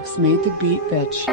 Fox made the beat, bitch.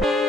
Bye.